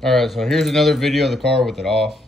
All right, so here's another video of the car with it off.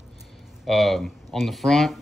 Um, on the front,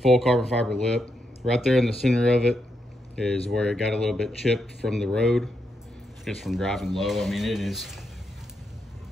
full carbon fiber lip. Right there in the center of it is where it got a little bit chipped from the road, just from driving low. I mean, it is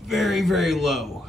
very, very low.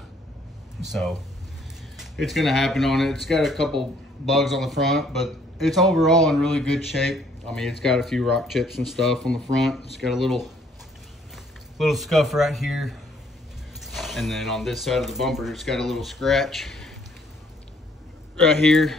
So it's gonna happen on it. It's got a couple bugs on the front, but it's overall in really good shape. I mean, it's got a few rock chips and stuff on the front. It's got a little, little scuff right here. And then on this side of the bumper, it's got a little scratch right here.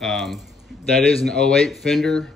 Um, that is an 08 fender.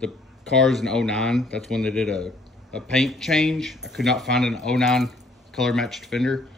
The car's an 09. That's when they did a, a paint change. I could not find an 09 color matched fender.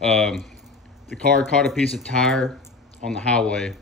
Um, the car caught a piece of tire on the highway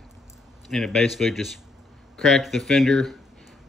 and it basically just cracked the fender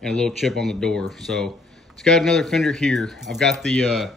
and a little chip on the door. So it's got another fender here. I've got the uh,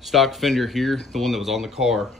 stock fender here, the one that was on the car.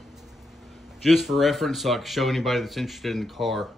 Just for reference, so I can show anybody that's interested in the car.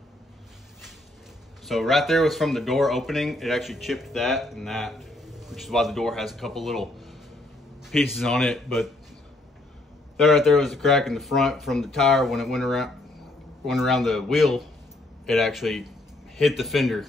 So right there was from the door opening. It actually chipped that and that, which is why the door has a couple little pieces on it. But there right there was a crack in the front from the tire when it went around went around the wheel. It actually hit the fender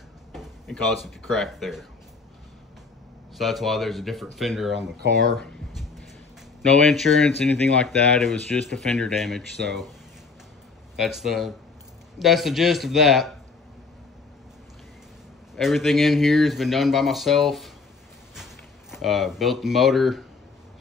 and caused it to crack there. So that's why there's a different fender on the car. No insurance, anything like that. It was just a fender damage. So that's the that's the gist of that. Everything in here has been done by myself. Uh, built the motor,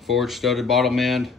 forged studded bottom end,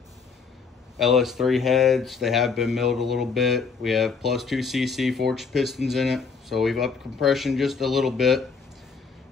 LS3 heads. They have been milled a little bit. We have plus 2 cc forged pistons in it. So we've upped compression just a little bit.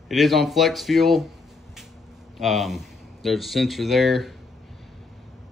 It is on flex fuel. Um, there's a sensor there.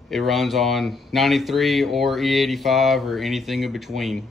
It runs on 93 or E85 or anything in between.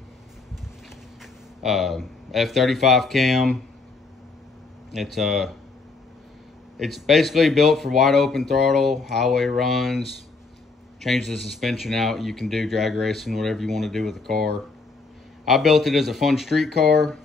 Uh, F35 cam. It's uh, it's basically built for wide open throttle, highway runs. Change the suspension out. You can do drag racing, whatever you want to do with the car. I built it as a fun street car.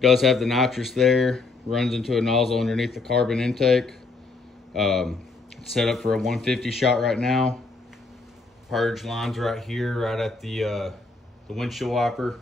Does have the nitrous there. Runs into a nozzle underneath the carbon intake. Um, set up for a 150 shot right now. Purge lines right here, right at the uh, the windshield wiper.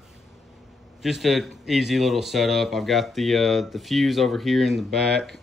Just a easy little setup. I've got the uh, the fuse over here in the back.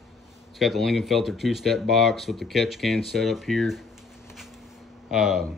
It's got the Lingenfelter two-step box with the catch can set up here. Um,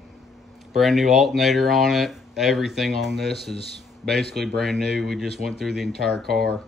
brand new alternator on it. Everything on this is basically brand new. We just went through the entire car.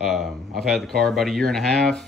Um, I've had the car about a year and a half.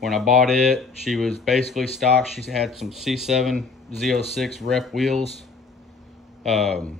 When I bought it, she was basically stock. She had some C7 Z06 rep wheels. Um,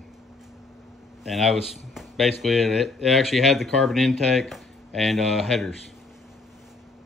and I was basically it. It actually had the carbon intake and uh, headers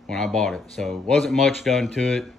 when I bought it. So wasn't much done to it.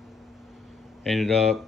Ended up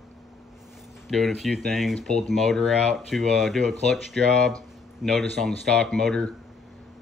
doing a few things. Pulled the motor out to uh, do a clutch job. Notice on the stock motor,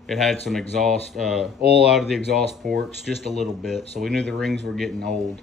it had some exhaust uh, oil out of the exhaust ports just a little bit. So we knew the rings were getting old.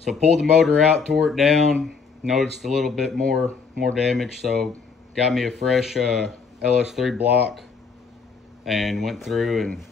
So pulled the motor out, tore it down. Noticed a little bit more more damage. So got me a fresh uh, LS3 block and went through and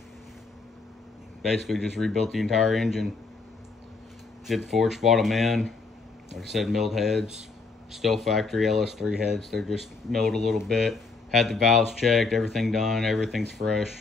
basically just rebuilt the entire engine. Did the forged bottom end. Like I said, milled heads. Still factory LS3 heads. They're just milled a little bit. Had the valves checked, everything done, everything's fresh.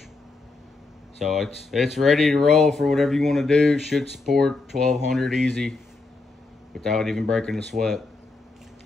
So it's it's ready to roll for whatever you want to do. Should support 1200 easy without even breaking a sweat.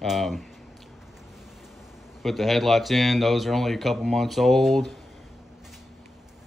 Um, put the headlights in. Those are only a couple months old.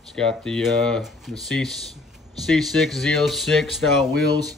It's got the uh, the C C6 Z06 style wheels.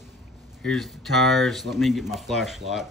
Here's the tires. Let me get my flashlight.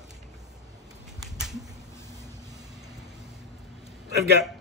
They've got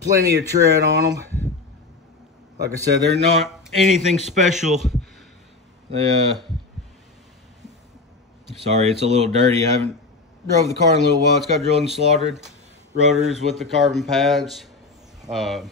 plenty of tread on them. Like I said, they're not anything special. They, uh, sorry, it's a little dirty. I haven't drove the car in a little while. It's got drilled and slotted rotors with the carbon pads. Uh,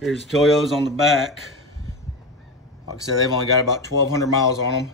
here's Toyos on the back. Like I said, they've only got about 1,200 miles on them.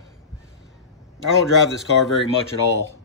I don't drive this car very much at all.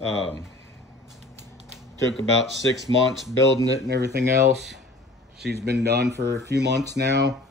Um, took about six months building it and everything else. She's been done for a few months now.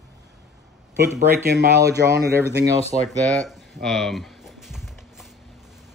Put the break-in mileage on it, everything else like that. Um,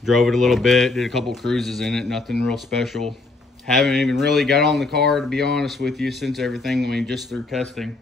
Drove it a little bit, did a couple cruises in it, nothing real special. Haven't even really got on the car, to be honest with you, since everything, I mean, just through testing.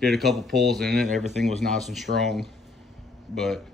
Did a couple pulls in it, everything was nice and strong. But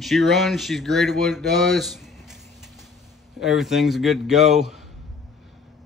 she runs, she's great at what it does. Everything's good to go.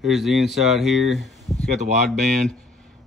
Here's the inside here. It's got the wideband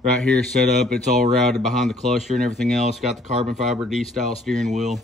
right here set up. It's all routed behind the cluster and everything else. Got the carbon fiber D-style steering wheel.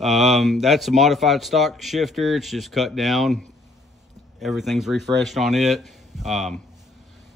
Um, that's a modified stock shifter. It's just cut down. Everything's refreshed on it. Um,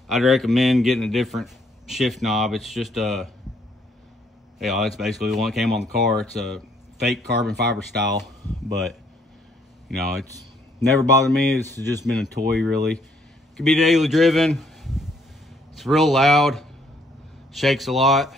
I'd recommend getting a different shift knob. It's just a, you know, it's basically the one that came on the car. It's a fake carbon fiber style, but you know, it's never bothered me. It's just been a toy really. Can be daily driven. It's real loud, shakes a lot.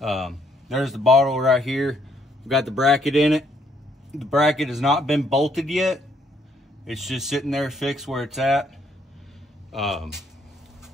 Um, there's the bottle right here. We've got the bracket in it. The bracket has not been bolted yet. It's just sitting there fixed where it's at. Um,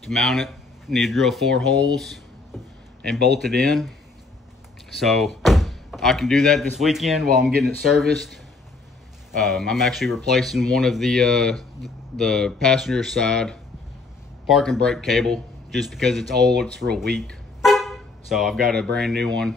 to mount it, need to drill four holes and bolt it in. So I can do that this weekend while I'm getting it serviced. Um, I'm actually replacing one of the uh, the passenger side parking brake cable just because it's old, it's real weak. So I've got a brand new one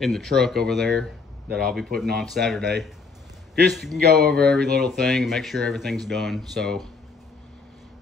in the truck over there that I'll be putting on Saturday. Just to go over every little thing and make sure everything's done. So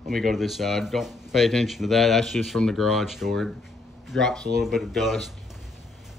let me go to this side. Don't pay attention to that. That's just from the garage door. It drops a little bit of dust.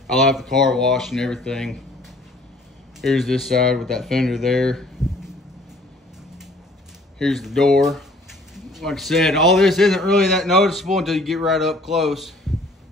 I'll have the car washed and everything. Here's this side with that fender there. Here's the door. Like I said, all this isn't really that noticeable until you get right up close.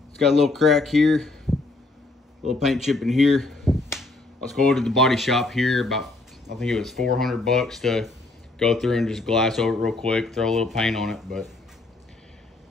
It's got a little crack here, little paint chip in here. I was going to the body shop here about, I think it was 400 bucks to go through and just glass over it real quick, throw a little paint on it, but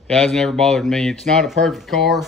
it has never bothered me. It's not a perfect car.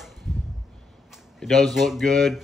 It does look good.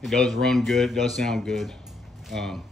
It does run good. It does sound good. Um,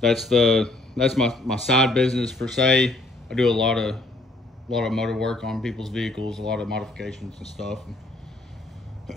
that's the that's my, my side business per se. I do a lot of a lot of motor work on people's vehicles, a lot of modifications and stuff.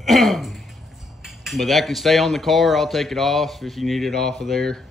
but that can stay on the car. I'll take it off if you need it off of there.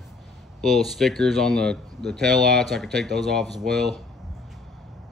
Little stickers on the, the tail lights, I can take those off as well.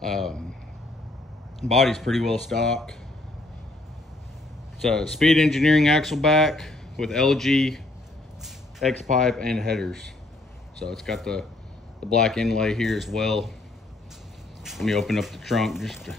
Um, body's pretty well stock. It's a speed engineering axle back with LG X pipe and headers. So it's got the the black inlay here as well. Let me open up the trunk just to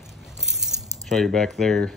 show you back there.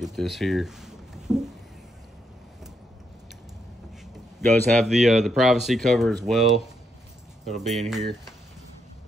Get this here. Does have the uh, the privacy cover as well. That'll be in here.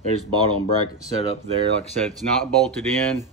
There's the bottom bracket set up there. Like I said, it's not bolted in.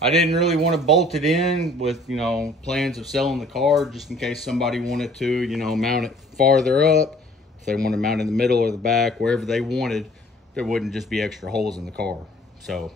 I didn't really want to bolt it in with, you know, plans of selling the car just in case somebody wanted to, you know, mount it farther up if they want to mount in the middle or the back, wherever they wanted, there wouldn't just be extra holes in the car. So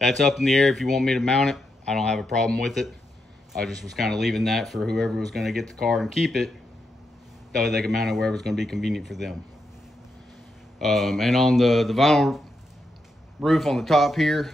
that's up in the air if you want me to mount it. I don't have a problem with it. I just was kind of leaving that for whoever was going to get the car and keep it. That way they could mount it wherever it's going to be convenient for them. Um, and on the, the vinyl roof on the top here,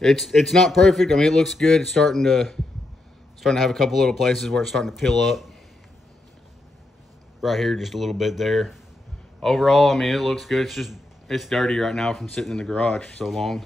it's it's not perfect. I mean, it looks good. It's starting to starting to have a couple little places where it's starting to peel up right here, just a little bit there. Overall, I mean, it looks good. It's just, it's dirty right now from sitting in the garage for so long.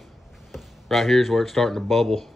Right here is where it's starting to bubble.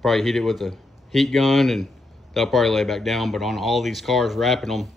Probably heat it with a heat gun and they'll probably lay back down. But on all these cars, wrapping them,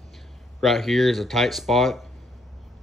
right here is a tight spot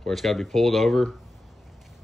where it's got to be pulled over.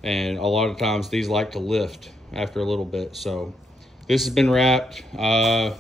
And a lot of times these like to lift after a little bit. So this has been wrapped uh,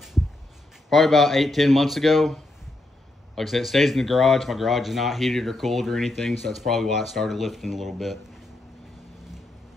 probably about eight, 10 months ago. Like I said, it stays in the garage. My garage is not heated or cooled or anything, so that's probably why it started lifting a little bit.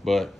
But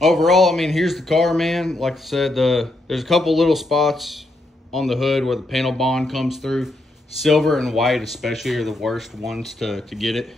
overall, I mean, here's the car, man. Like I said, uh, there's a couple little spots on the hood where the panel bond comes through. Silver and white especially are the worst ones to, to get it.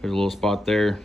There's a little spot there.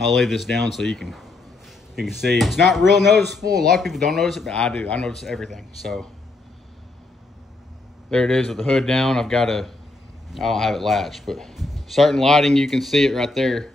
I'll lay this down so you can you can see. It's not real noticeable. A lot of people don't notice it, but I do. I notice everything. So there it is with the hood down. I've got a, I don't have it latched, but certain lighting, you can see it right there.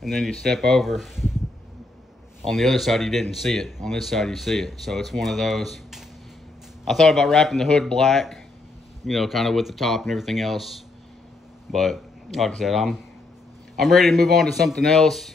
And then you step over. On the other side, you didn't see it. On this side, you see it. So it's one of those. I thought about wrapping the hood black, you know, kind of with the top and everything else. But like I said, I'm I'm ready to move on to something else.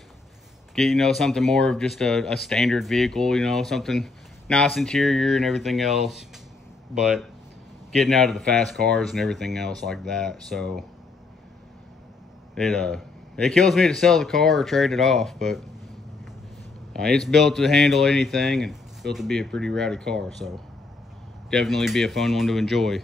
Get you know something more of just a, a standard vehicle, you know, something nice interior and everything else. But getting out of the fast cars and everything else like that. So it uh it kills me to sell the car or trade it off, but uh, it's built to handle anything and built to be a pretty rowdy car. So definitely be a fun one to enjoy.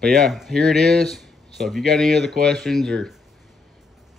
But yeah, here it is. So if you got any other questions or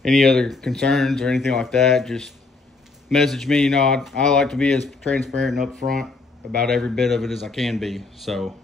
any other concerns or anything like that, just message me. You know, I, I like to be as transparent and upfront about every bit of it as I can be. So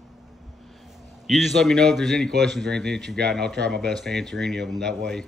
you just let me know if there's any questions or anything that you've got, and I'll try my best to answer any of them. That way,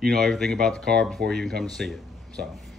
you know everything about the car before you even come to see it. So.